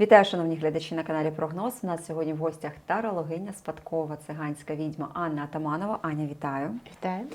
Вітаю, шановні глядачі на каналі Прогноз. У нас сьогодні в гостях тарологиня, спадкова циганська відьма Анна Атаманова. Аня, вітаю. Вітаю.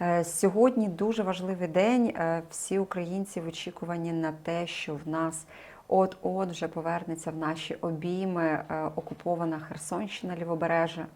Е, Сьогодні дуже важливий день. Е, Всі українці в очікуванні на те, що в нас от-от вже повернеться в наші обійми е, окупована Херсонщина, Лівобережжя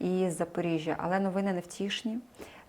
і Запоріжжя. Але новини невтішні.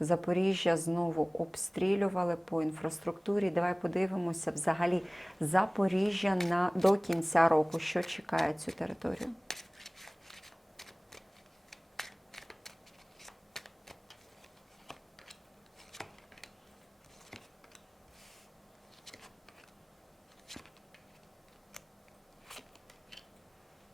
Запоріжжя знову обстрілювали по інфраструктурі. Давай подивимося взагалі Запоріжжя на до кінця року. Що чекає цю територію?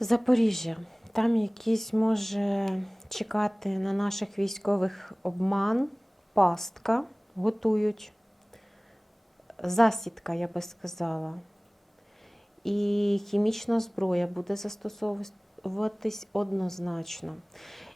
Запоріжжя. Там якийсь може чекати на наших військових обман, пастка готують, засідка, я би сказала. І хімічна зброя буде застосовуватись однозначно.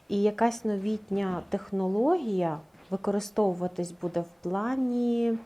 І якась новітня технологія використовуватись буде в плані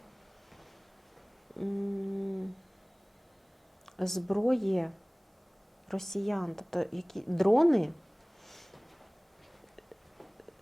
зброї росіян, тобто які дрони,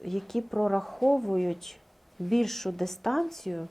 які прораховують більшу дистанцію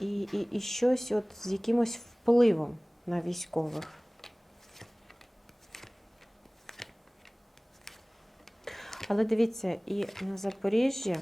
і, і, і щось от з якимось впливом на військових. Але дивіться, і на Запоріжжі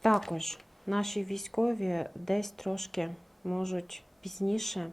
також наші військові десь трошки можуть пізніше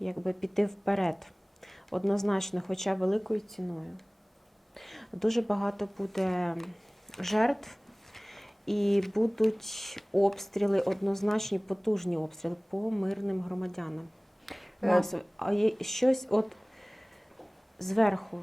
якби піти вперед однозначно, хоча великою ціною. Дуже багато буде жертв і будуть обстріли, однозначні потужні обстріли по мирним громадянам. Е, А є щось от зверху,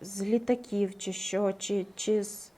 з літаків, чи що, чи, чи з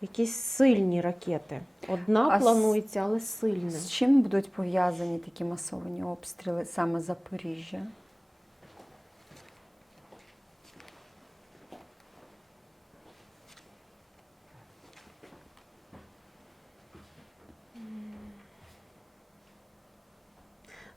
якісь сильні ракети. Одна А планується, але сильна. З чим будуть пов'язані такі масовані обстріли саме Запоріжжя?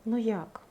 Ну як?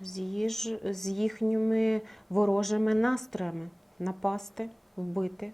З, їж, з їхніми ворожими настроями напасти, вбити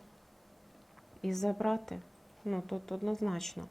і забрати. Ну, тут однозначно.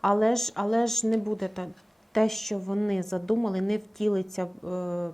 Але ж, але ж не буде та, те, що вони задумали, не втілиться е,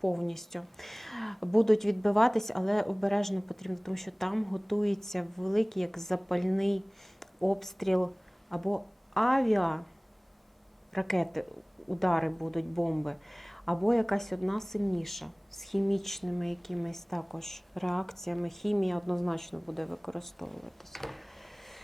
повністю. Будуть відбиватись, але обережно потрібно, тому що там готується великий як запальний обстріл або авіа ракети, удари будуть, бомби, або якась одна сильніша з хімічними якимись також реакціями. Хімія однозначно буде використовуватися.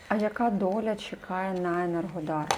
А яка доля чекає на Енергодар?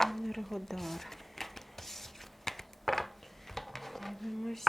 Енергодар. Дивимось.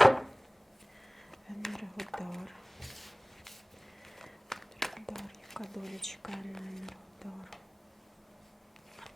Енергодар. Енергодар. Яка доля чекає на енергодар? Хм.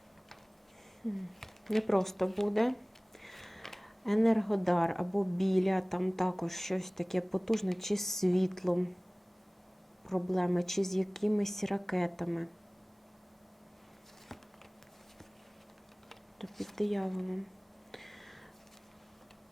Не просто буде. Енергодар або біля, там також щось таке потужне, чи з світлом проблеми, чи з якимись ракетами. То під дияволом.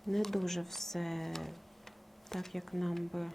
Не дуже все так, як нам би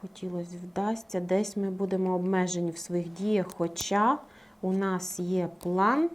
хотілося вдасться. Десь ми будемо обмежені в своїх діях, хоча у нас є план,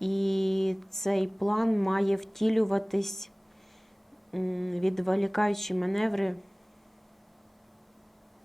і цей план має втілюватись, м, відволікаючи маневри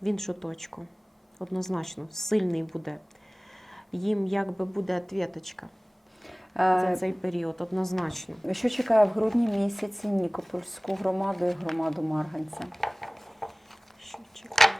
в іншу точку. Однозначно, сильний буде. Їм якби буде ответочка за Е, цей період, однозначно. Що чекає в грудні місяці Нікопольську громаду і громаду Марганця? Що чекає?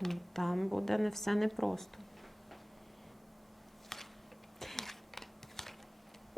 Ну, Там буде не все непросто.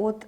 от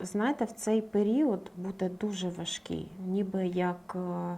знаєте, в цей період буде дуже важкий, ніби як е,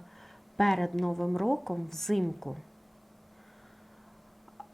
перед Новим роком взимку.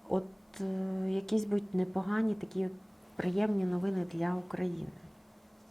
От е, якісь будуть непогані такі приємні новини для України.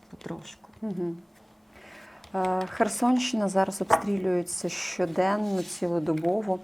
Потрошку. Угу. Херсонщина зараз обстрілюється щоденно, цілодобово,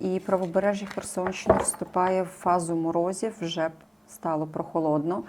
і правобережжя Херсонщини вступає в фазу морозів, вже стало прохолодно.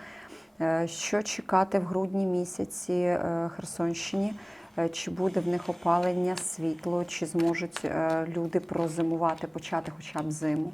Е, Що чекати в грудні місяці е, Херсонщині? Е, Чи буде в них опалення, світло, чи зможуть люди прозимувати, почати хоча б зиму?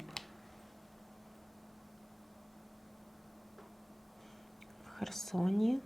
В Херсоні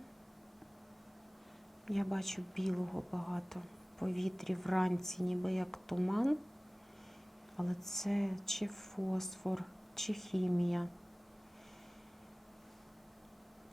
я бачу білого багато повітрі вранці, ніби як туман. Але це чи фосфор, чи хімія.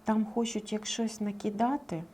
Там хочуть як щось накидати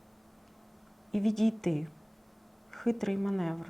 і відійти. Хитрий маневр.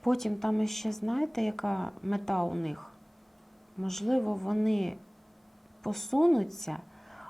Потім там ще знаєте, яка мета у них? Можливо, вони посунуться,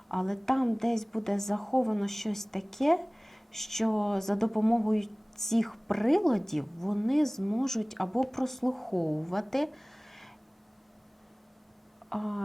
але там десь буде заховано щось таке, що за допомогою цих приладів вони зможуть або прослуховувати,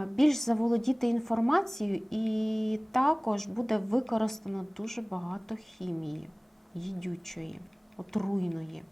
більш заволодіти інформацією, і також буде використано дуже багато хімії, їдючої, отруйної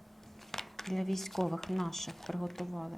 для військових наших приготували.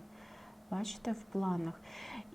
Бачите, в планах.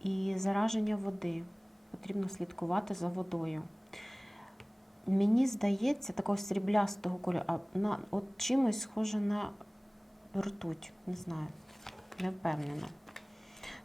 І зараження води. Потрібно слідкувати за водою. Мені здається, такого сріблястого кольору, а на, от чимось схоже на ртуть, не знаю, не впевнена.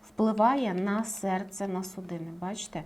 Впливає на серце, на судини. Бачите?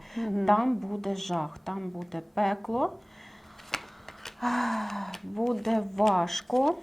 Там буде жах, там буде пекло, буде важко.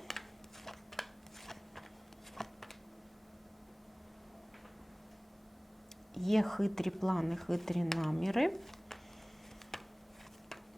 Є хитрі плани, хитрі наміри.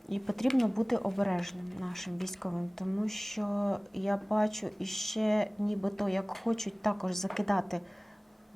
І потрібно бути обережним нашим військовим, тому що я бачу іще нібито як хочуть також закидати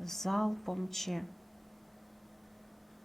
залпом чи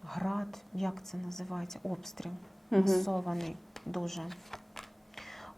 град, як це називається, обстріл масований дуже.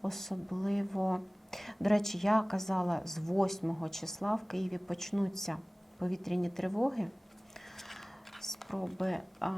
Особливо, до речі, я казала, з 8 числа в Києві почнуться повітряні тривоги. Спроби а,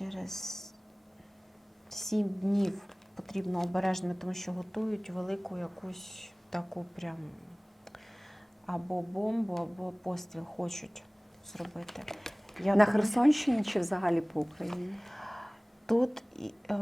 через 7 днів потрібно обережно, тому що готують велику якусь таку прям або бомбу, або постріл хочуть зробити. Я На думаю- Херсонщині чи взагалі по Україні? Тут е,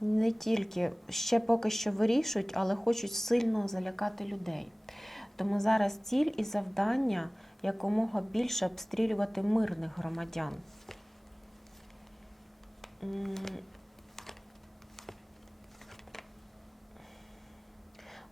не тільки ще поки що вирішують, але хочуть сильно залякати людей. Тому зараз ціль і завдання якомога більше обстрілювати мирних громадян.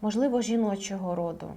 Можливо, жіночого роду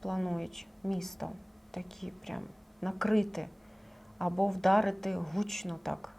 планують місто такі прям накрити або вдарити гучно так.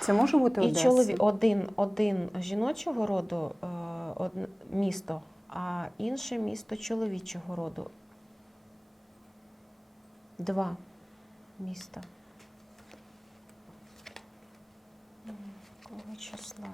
Це може бути І чоловік один, один жіночого роду е, одн- місто, а інше місто чоловічого роду. Два міста. Якого числа?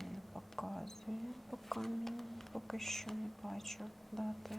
Не показує, поки, поки що не бачу дати.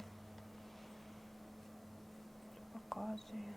Показує.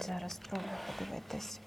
Зараз спробую подивитись.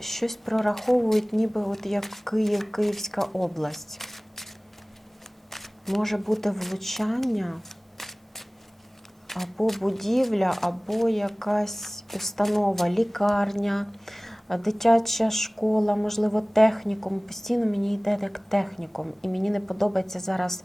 Щось прораховують, ніби от як Київ, Київська область. Може бути влучання або будівля, або якась установа, лікарня, дитяча школа, можливо, технікум. Постійно мені йде як технікум. І мені не подобається зараз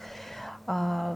а,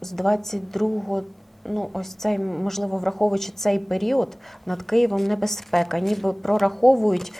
з 22-го, ну, ось цей, можливо, враховуючи цей період, над Києвом небезпека, ніби прораховують,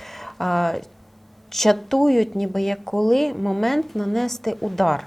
чатують, ніби як коли момент нанести удар.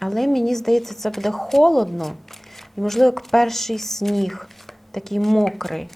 Але мені здається, це буде холодно. І, можливо, як перший сніг, такий мокрий.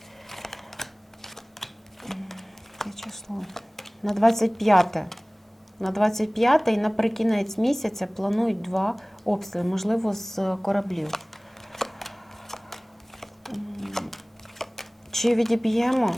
На 25. На 25 і наприкінець місяця планують два обстріли, можливо, з кораблів. Чи відіб'ємо?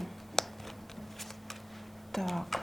Так.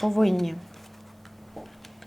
Повинні.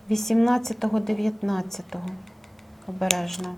18-19 обережно.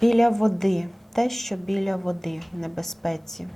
Біля води. Те, що біля води в небезпеці.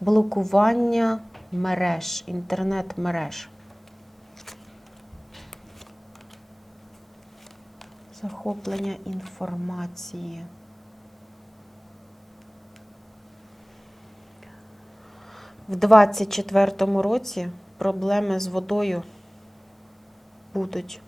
Блокування мереж, інтернет-мереж. Захоплення інформації. В 24-му році проблеми з водою будуть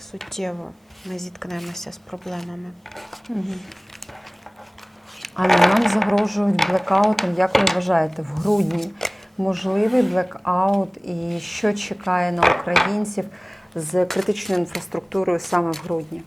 суттєво. Ми зіткнемося з проблемами. Але нам загрожують блекаутом, як ви вважаєте, в грудні можливий блекаут і що чекає на українців з критичною інфраструктурою саме в грудні?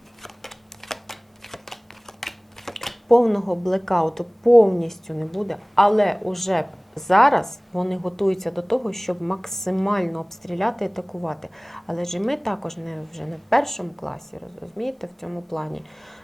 повного блекауту повністю не буде, але уже зараз вони готуються до того, щоб максимально обстріляти і атакувати. Але ж і ми також не вже не в першому класі, розумієте, в цьому плані,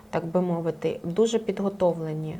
так би мовити, дуже підготовлені.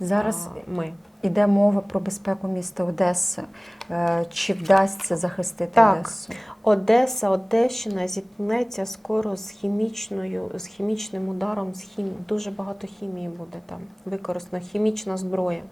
Зараз а, ми. іде мова про безпеку міста Одеси. Е, Чи вдасться захистити Так. Одесу? Одеса, Одещина зіткнеться скоро з хімічною, з хімічним ударом, з хім... дуже багато хімії буде там використано, хімічна зброя.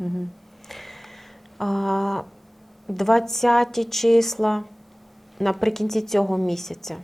Угу. А, 20 числа наприкінці цього місяця.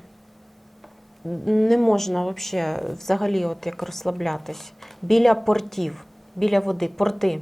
Не можна вообще, взагалі от як розслаблятись. Біля портів, біля води, порти.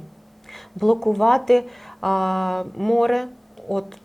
Блокувати а, море, от,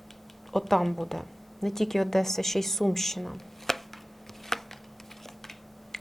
от там буде. Не тільки Одеса, ще й Сумщина.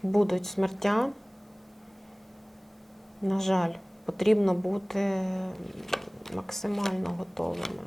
Будуть смертя. На жаль, потрібно бути максимально готовими.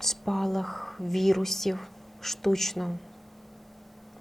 Спалах вірусів штучно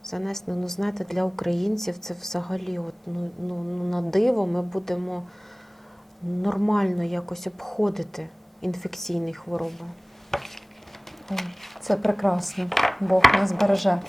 занесено. Ну, знаєте, для українців це взагалі от, ну, ну, ну, на диво ми будемо нормально якось обходити інфекційні хвороби. Це прекрасно. Бог нас береже.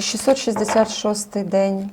Е, 666-й день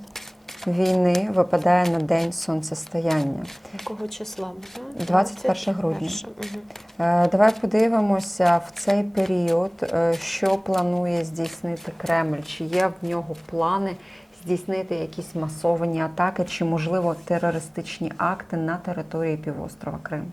війни випадає на день сонцестояння. Якого числа буде? 21 грудня. 21. Мгм. Е, Давай подивимося в цей період, е, що планує здійснити Кремль. Чи є в нього плани здійснити якісь масовані атаки, чи, можливо, терористичні акти на території півострова Крим?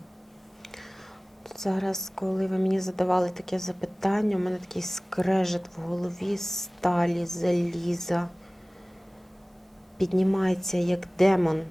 Зараз, коли ви мені задавали таке запитання, у мене такий скрежет в голові сталі, заліза. Піднімається як демон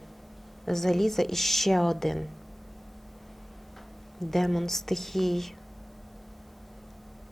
заліза і ще один. Демон стихій,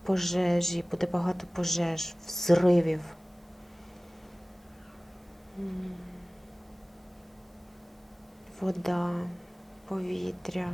пожежі, буде багато пожеж, взривів. Вода, повітря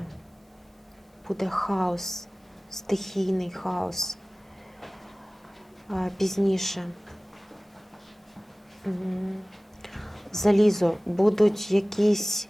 буде хаос, стихійний хаос. Пізніше. Залізо, будуть якісь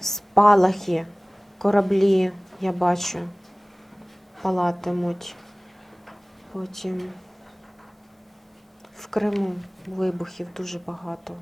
спалахи, кораблі, я бачу, палатимуть. Потім в Криму вибухів дуже багато.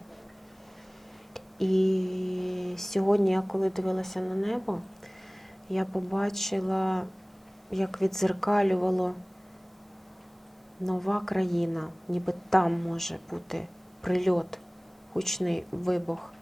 І сьогодні, я коли дивилася на небо, я побачила, як відзеркалювало нова країна, ніби там може бути прильот, гучний вибух.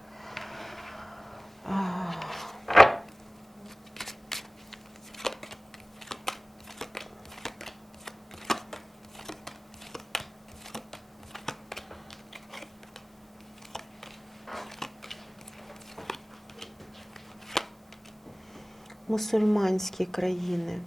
Мусульманські країни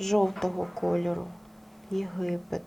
жовтого кольору, Єгипет,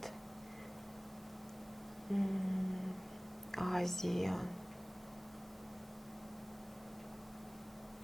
Азія.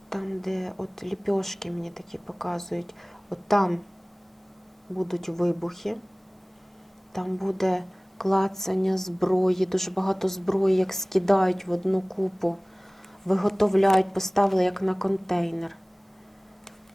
Там, де от ліпьошки мені такі показують, от там будуть вибухи, там буде клацання зброї, дуже багато зброї, як скидають в одну купу, виготовляють, поставили як на контейнер.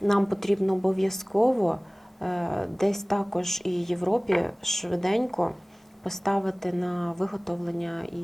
Нам потрібно обов'язково е, десь також і Європі швиденько поставити на виготовлення і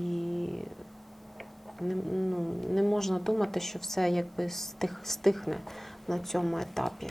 не, ну, не можна думати, що все якби стих, стихне на цьому етапі.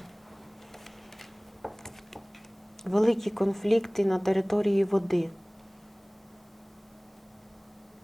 Великі конфлікти на території води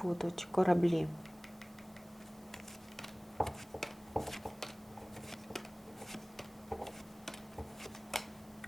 будуть кораблі.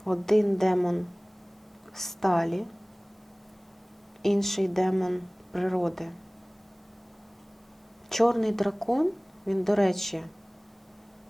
Один демон сталі, інший демон природи. Чорний дракон, він, до речі,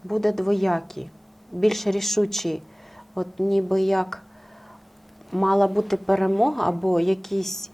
буде двоякий, більш рішучий, от ніби як мала бути перемога або якийсь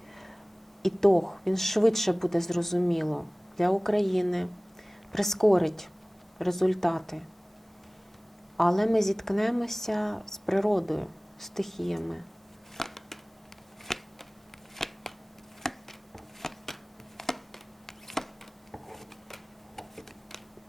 ітог, він швидше буде зрозуміло для України, прискорить результати. Але ми зіткнемося з природою, стихіями.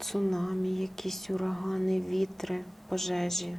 Цунамі, якісь урагани, вітри, пожежі.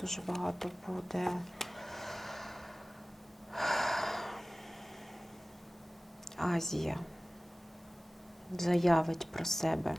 Дуже багато буде. Азія заявить про себе.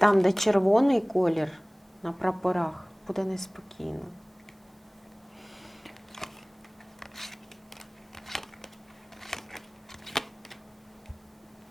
Там, де червоний колір на прапорах, буде неспокійно.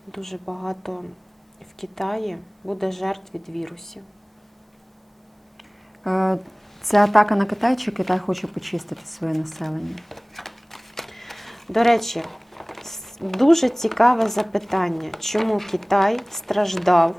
Дуже багато в Китаї буде жертв від вірусів. Е, Це атака на Китай, чи Китай хоче почистити своє населення? До речі, дуже цікаве запитання, чому Китай страждав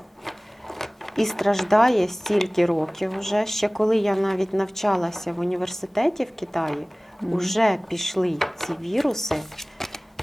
і страждає стільки років вже. Ще коли я навіть навчалася в університеті в Китаї, вже пішли ці віруси,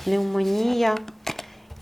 пневмонія.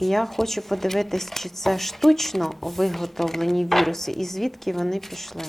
І я хочу подивитись, чи це штучно виготовлені віруси і звідки вони пішли.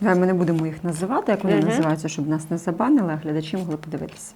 Давай Ми не будемо їх називати, як вони Мгм. називаються, щоб нас не забанили, а глядачі могли подивитися.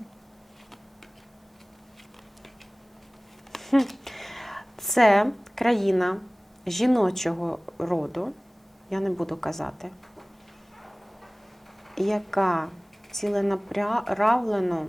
Це країна жіночого роду, я не буду казати, яка ціленаправлено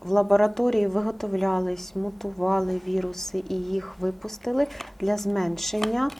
в лабораторії виготовлялись, мутували віруси і їх випустили для зменшення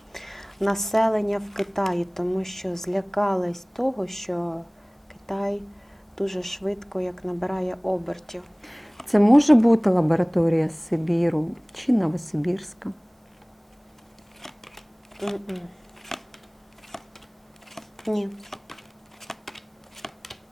населення в Китаї, тому що злякались того, що Китай дуже швидко як набирає обертів. Це може бути лабораторія Сибіру чи Новосибірська. Mm -mm. Ні.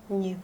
Ні.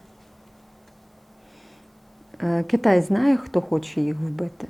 Е, Китай знає, хто хоче їх вбити.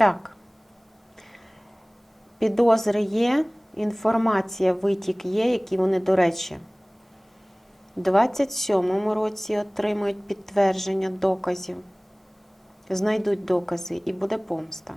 Так. Підозри є, інформація, витік є, які вони, до речі, в 27-му році отримують підтвердження доказів, знайдуть докази і буде помста.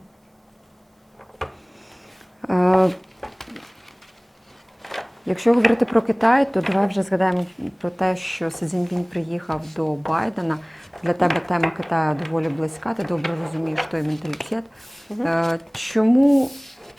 Якщо говорити про Китай, то давай вже згадаємо про те, що Си Цзіньпін приїхав до Байдена. Для тебе тема Китаю доволі близька, ти добре розумієш той менталітет. Угу. Чому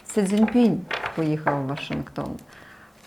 Си Цзіньпін поїхав в Вашингтон,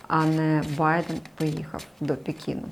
а не Байден поїхав до Пекіну?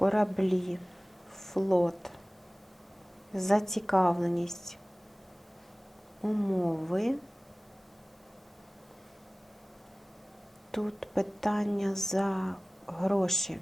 Кораблі, флот, зацікавленість, умови. Тут питання за гроші,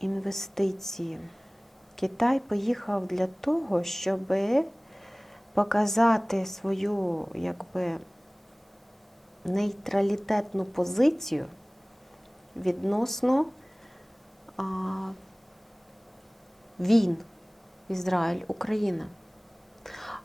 інвестиції. Китай поїхав для того, щоб показати свою якби, нейтралітетну позицію відносно а, війн Ізраїль-Україна.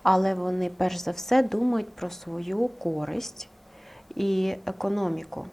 Але вони перш за все думають про свою користь і економіку.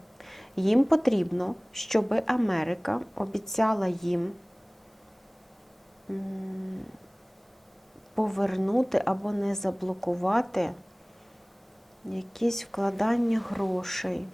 Їм потрібно, щоб Америка обіцяла їм повернути або не заблокувати якісь вкладання грошей,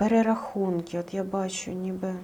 перерахунки. От я бачу, ніби.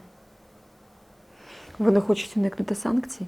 Вони хочуть уникнути санкцій.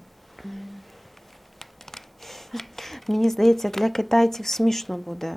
Мені здається, для китайців смішно буде,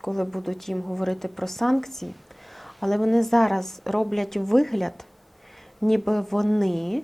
коли будуть їм говорити про санкції, але вони зараз роблять вигляд, ніби вони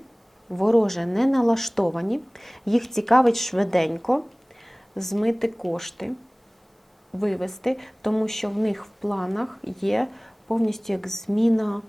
вороже не налаштовані, їх цікавить швиденько змити кошти, вивести, тому що в них в планах є повністю як зміна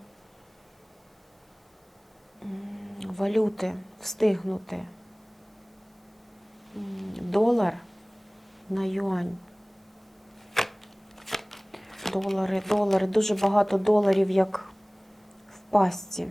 валюти, встигнути долар на юань. Долари, долари, дуже багато доларів, як в пасті.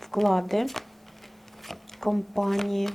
Вклади компанії.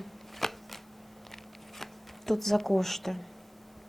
Тут за кошти.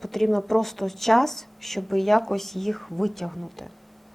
Потрібно просто час, щоб якось їх витягнути.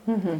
Угу.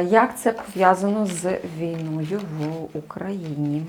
Як це пов'язано з війною в Україні?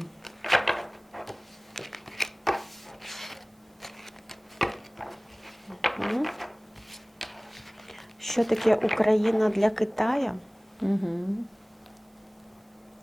Що таке Україна для Китая? Угу.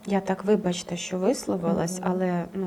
Я так вибачте, що висловилась, Мгм. але ну,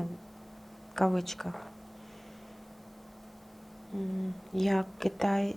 в кавичках. Як Китай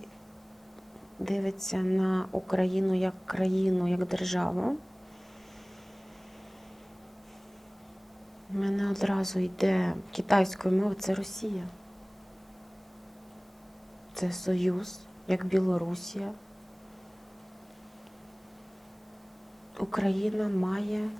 дивиться на Україну як країну, як державу. У мене одразу йде китайською мовою це Росія. Це Союз, як Білорусія. Україна має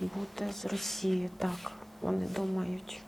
бути з Росією, так, вони думають.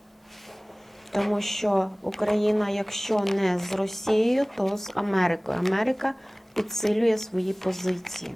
Тому що Україна, якщо не з Росією, то з Америкою. Америка підсилює свої позиції.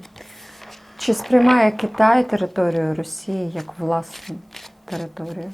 Чи сприймає Китай територію Росії як власну територію?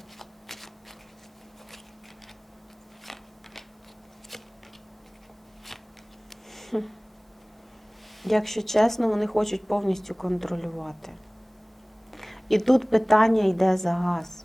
Якщо чесно, вони хочуть повністю контролювати. І тут питання йде за газ.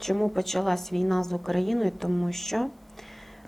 Чому почалась війна з Україною? Тому що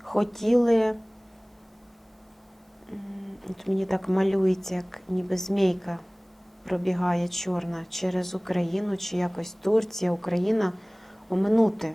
хотіли, от мені так малюється, як ніби змійка пробігає чорна через Україну чи якось Турція, Україна оминути.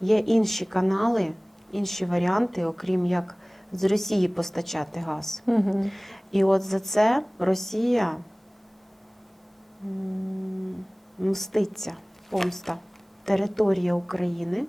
Є інші канали, інші варіанти, окрім як з Росії постачати газ. Угу. І от за це Росія мститься, помста. Територія України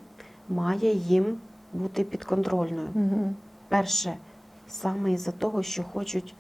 має їм бути підконтрольною. Угу. Перше, саме із-за того, що хочуть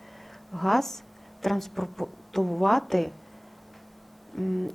газ транспортувати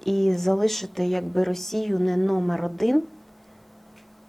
і залишити якби Росію не номер один,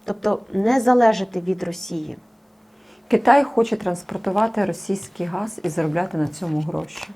тобто не залежати від Росії. Китай хоче транспортувати російський газ і заробляти на цьому гроші.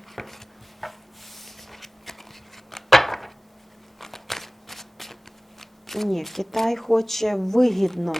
Ні, Китай хоче вигідно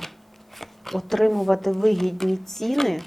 отримувати вигідні ціни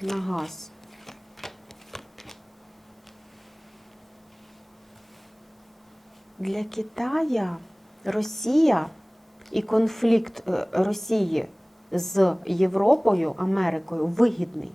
на газ. Для Китая Росія і конфлікт е, Росії з Європою, Америкою вигідний.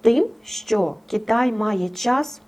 Тим, що Китай має час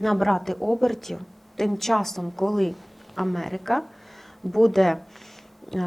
набрати обертів тим часом, коли Америка буде е,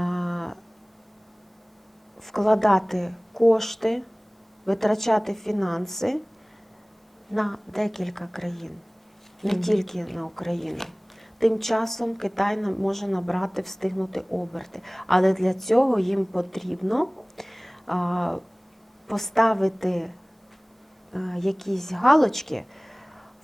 вкладати кошти, витрачати фінанси на декілька країн, не тільки на Україну. Тим часом Китай може набрати, встигнути оберти. Але для цього їм потрібно поставити е, якісь галочки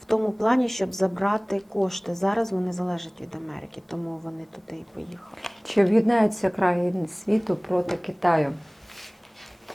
в тому плані, щоб забрати кошти. Зараз вони залежать від Америки, тому вони туди і поїхали. Чи об'єднаються країни світу проти Китаю?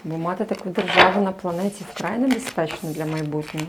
Бо мати таку державу на планеті вкрай небезпечно для майбутнього.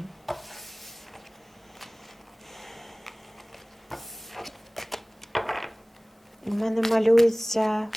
У мене малюється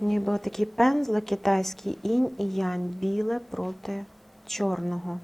ніби такі пензли китайські інь і янь, біле проти чорного.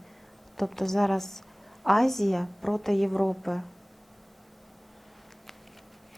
Тобто зараз Азія проти Європи.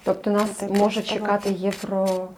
Тобто нас Так, може чекати євро,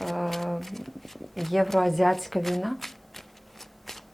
е, євроазіатська війна?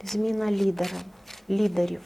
Зміна лідера, лідерів.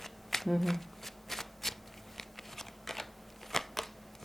Угу.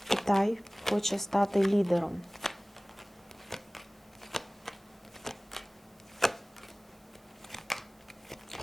Китай хоче стати лідером.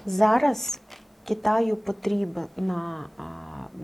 Зараз Китаю потрібна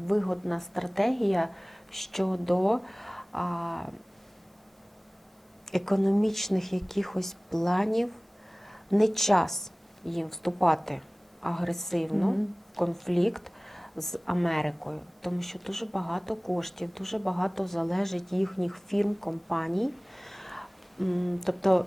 вигодна стратегія щодо економічних якихось планів. Не час їм вступати агресивно Мгм. в конфлікт з Америкою, тому що дуже багато коштів, дуже багато залежить їхніх фірм, компаній. Тобто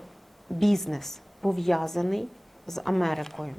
бізнес пов'язаний з Америкою.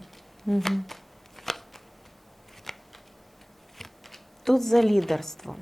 Угу. Тут за лідерство.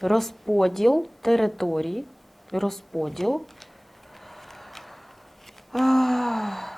Розподіл територій, розподіл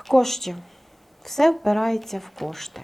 коштів. Все впирається в кошти.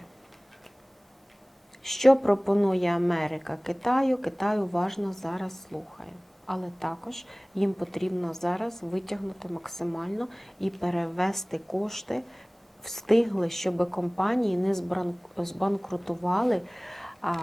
Що пропонує Америка Китаю? Китай уважно зараз слухає. Але також їм потрібно зараз витягнути максимально і перевести кошти, встигли, щоб компанії не збанкрутували. А,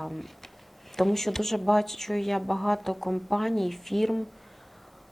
тому що дуже бачу я багато компаній, фірм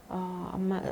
а, на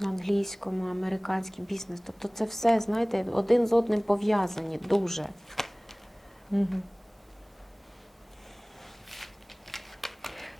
англійському, американський бізнес. Тобто це все, знаєте, один з одним пов'язані дуже. Угу.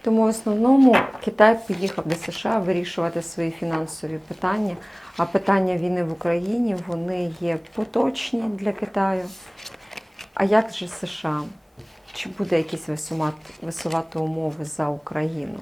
Тому в основному Китай поїхав до США вирішувати свої фінансові питання. А питання війни в Україні вони є поточні для Китаю. А як же США? Чи буде якісь висувати, умови за Україну?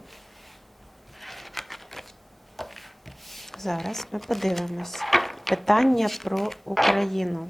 Зараз ми подивимось. Питання про Україну.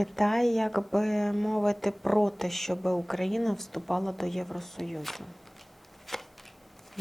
Китай, як би мовити, проти, щоб Україна вступала до Євросоюзу.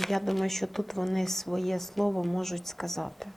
Я думаю, що тут вони своє слово можуть сказати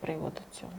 приводу цього.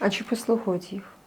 А чи послухають їх?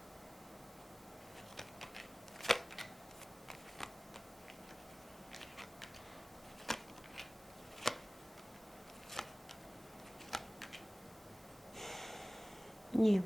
Ні.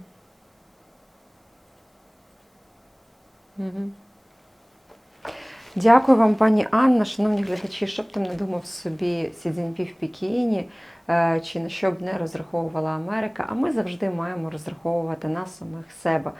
Дякую вам, пані Анна. Шановні глядачі, що б там не думав собі Сі Цзіньпі в Пекіні, е, чи на що б не розраховувала Америка, а ми завжди маємо розраховувати на самих себе.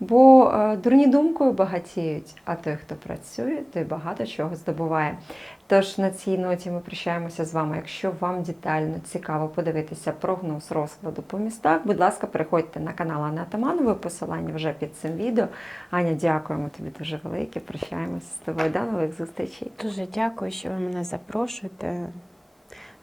Бо е, дурні думкою багатіють, а той, хто працює, той багато чого здобуває. Тож на цій ноті ми прощаємося з вами. Якщо вам детально цікаво подивитися прогноз розкладу по містах, будь ласка, переходьте на канал Анни Атаманової, посилання вже під цим відео. Аня, дякуємо тобі дуже велике. Прощаємося з тобою. До нових зустрічей. Дуже дякую, що ви мене запрошуєте.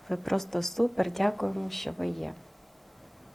Ви просто супер. Дякуємо, що ви є.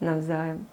Навзаєм.